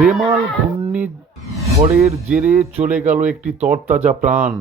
রেমাল ঘূর্ণি ঝড়ের জেরে চলে গেল একটি তরতাজা প্রাণ।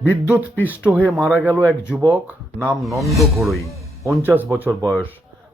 বিদ্যুৎ পিষ্ট হয়ে মারা গেল এক যুবক, নাম নন্দ ঘোড়ই, পঞ্চাশ বছর বয়স,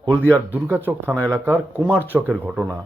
হলদিয়ার দুর্গাচক থানা এলাকার কুমারচকের ঘটনা।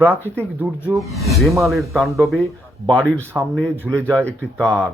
প্রাকৃতিক দুর্যোগ রেমালের তাণ্ডবে বাড়ির সামনে ঝুলে যায় একটি তার।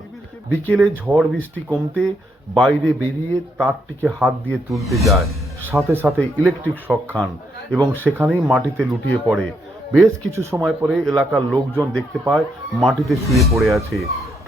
বিকেলে ঝড় বৃষ্টি কমতে বাইরে বেরিয়ে তারটিকে হাত দিয়ে তুলতে যায়। সাথে সাথে ইলেকট্রিক শক খান এবং সেখানেই মাটিতে লুটিয়ে পড়ে। বেশ কিছু সময় পরে এলাকার লোকজন দেখতে পায় মাটিতে শুয়ে পড়ে আছে।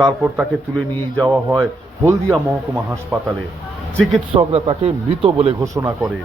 তারপর তাকে তুলে নিয়ে যাওয়া হয় হলদিয়া মহকুমা হাসপাতালে। চিকিৎসকরা তাকে মৃত বলে ঘোষণা করে।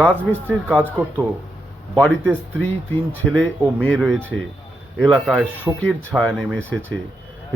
রাজমিস্ত্রির কাজ করত। বাড়িতে স্ত্রী, তিন ছেলে ও মেয়ে রয়েছে। এলাকায় শোকের ছায়া নেমে এসেছে।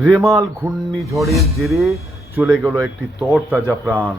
রেমাল ঘূর্ণিঝড়ের জেরে চলে গেল একটি তরতাজা প্রাণ।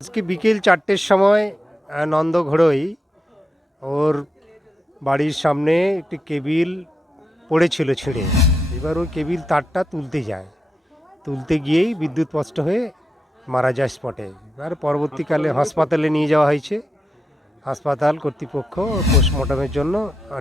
আজকে বিকেল চারটের সময় নন্দ ঘোড়ই ওর বাড়ির সামনে একটি কেবিল পড়েছিল ছিঁড়ে। এবার ওই কেবিল তারটা তুলতে যায়। তুলতে গিয়েই বিদ্যুৎ স্পষ্ট হয়ে মারা যায় স্পটে। এবার পরবর্তীকালে হাসপাতালে নিয়ে যাওয়া হয়েছে। হাসপাতাল কর্তৃপক্ষ পোস্টমর্টমের জন্য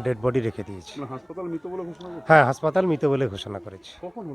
ডেড বডি রেখে দিয়েছে। হাসপাতাল মৃত বলে ঘোষণা করছে? হ্যাঁ হাসপাতাল মৃত বলে ঘোষণা করেছে।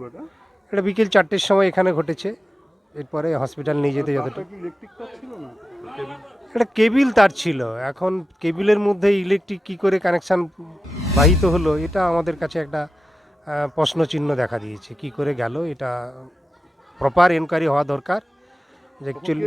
এটা? এটা বিকেল চারটের সময় এখানে ঘটেছে। এরপরে হসপিটাল নিয়ে যেতে যতটা একটা কেবিল তার ছিল। এখন কেবিলের মধ্যে ইলেকট্রিক কি করে কানেকশন বাহিত হলো এটা আমাদের কাছে একটা আহ, প্রশ্নচিহ্ন দেখা দিয়েছে। কি করে গেল এটা প্রপার এনকোয়ারি হওয়া দরকার। যে অ্যাকচুয়ালি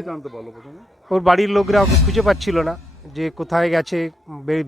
ওর বাড়ির লোকরা ওকে খুঁজে পাচ্ছিল না যে কোথায় গেছে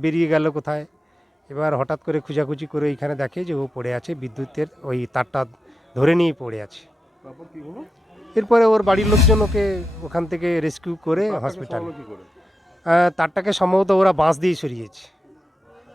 বেরিয়ে গেল কোথায়। এবার হঠাৎ করে খোঁজাখুঁজি করে এখানে দেখে যে ও পড়ে আছে বিদ্যুতের ওই তারটা ধরে নিয়ে পড়ে আছে। এরপরে ওর বাড়ির লোকজন ওকে ওখান থেকে রেস্কিউ করে হসপিটাল তারটাকে সম্ভবত ওরা বাঁশ দিয়ে সরিয়েছে।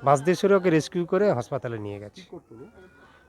বাঁশ দিয়ে সরিয়ে ওকে রেস্কিউ করে হাসপাতালে নিয়ে গেছে।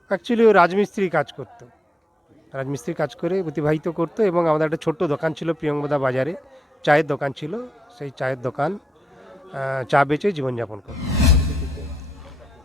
অ্যাকচুয়ালি ও রাজমিস্ত্রি কাজ করতো। রাজমিস্ত্রি কাজ করে অতিবাহিত করতো এবং আমাদের একটা ছোট্ট দোকান ছিল প্রিয়ঙ্গদা বাজারে। চায়ের দোকান ছিল। সেই চায়ের দোকান চা বেচে জীবনযাপন করতো।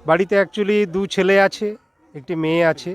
বাড়িতে অ্যাকচুয়ালি দু ছেলে আছে একটি মেয়ে আছে।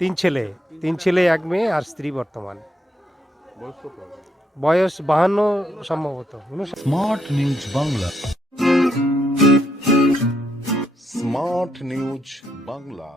তিন ছেলে। তিন ছেলে এক মেয়ে আর স্ত্রী বর্তমান। বয়স বাহান্ন সম্ভবত। Smart News Bangla. Smart News Bangla.